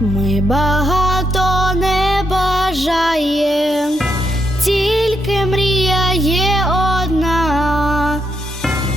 Ми багато не бажаєм, тільки мрія є одна,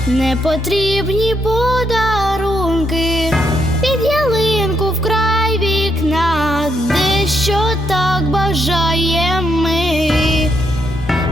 не потрібні подарунки під ялинку вкрай вікна, дещо так бажаєм ми,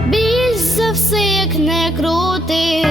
більш за всіх не крути,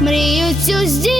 мрію цю здійснити.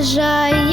бажає.